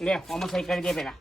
લે આમાં સહી કરી દે પેલા.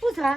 પૂછવા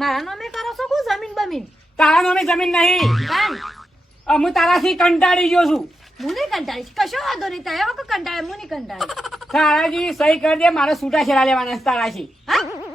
મારા નામે કરો છો કો જમીન બમીન? તારા નામે જમીન નહીં. કાન? અમુ તારાથી કંટાળી ગયો છું. હું નહીં કંટાળીશ કશો વાંધો નહીં તારે વખત કંટાળે હું નહીં કંટાળી. તારાજી સહી કરી દે મારે છૂટા છેડા લેવાના છે તારાજી.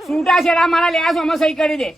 છૂટા છેડા મારા લેવા છો આમાં સહી કરી દે.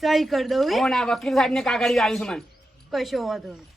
સહી કરી દઉં હું? કોણ આ વકીલ સાહેબ ને કાગળી આવીશું મને. કશો વાંધો નહીં.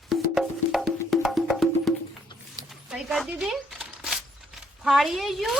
સહી કરી દીધી? ફાડીએ જો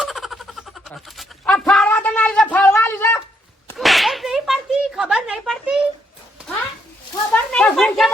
આ ફાળવા તો ના લીધા ફાળવા લીધા ખબર નહીં પડતી ખબર નહીં પડતી. હા? ખબર નહીં પડતી.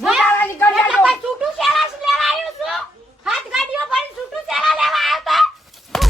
પણ તારાથી કરી આલો. પછી છૂટું શેરા લેવા આવ્યો છું. હાથ ગાડીઓ ભરી છૂટું શેરા લેવા આવ્યો તો.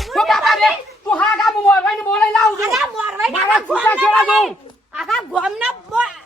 તું બાપા રે? તું હા કા મોરવાઈને બોલાઈ લાવું છું. આખા મોરવાઈ મારા છૂટા છેડા જોઉં. આખા ગોમના બો-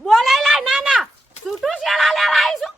બોલાયેલા ના ના. છૂટું શેરા લેવા આવીશું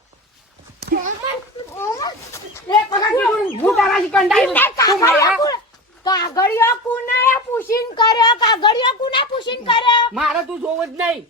એક વખત હું તારાથી કંટાળી તું મારા- કાગળિયો કુ- કાગળિયો કુનાએ પૂછીન કર્યો કાગળિયો કુને પૂછીન કર્યો? મારે તું જોવું જ નહીં.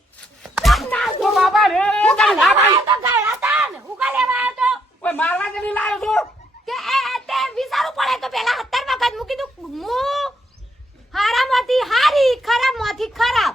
તો બાબા રે તને ના ભાઈ તો ગયા હતા ને? ઉકા લેવા આવ્યો તો? ઓય મારવા કે નહીં લાવ્યો છું? તે એ તે વિચારવું પડે તો પેલા સત્તર વખત મૂકી દઉં હું હારામાંથી હારી ખરાબમાંથી ખરાબ.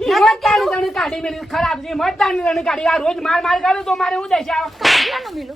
મતદાન તને કાઢી મેલી ખરાબ છે મતદાન તને કાઢી. આ રોજ માર માર કરે તો મારે આ મિલો.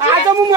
આ તો હું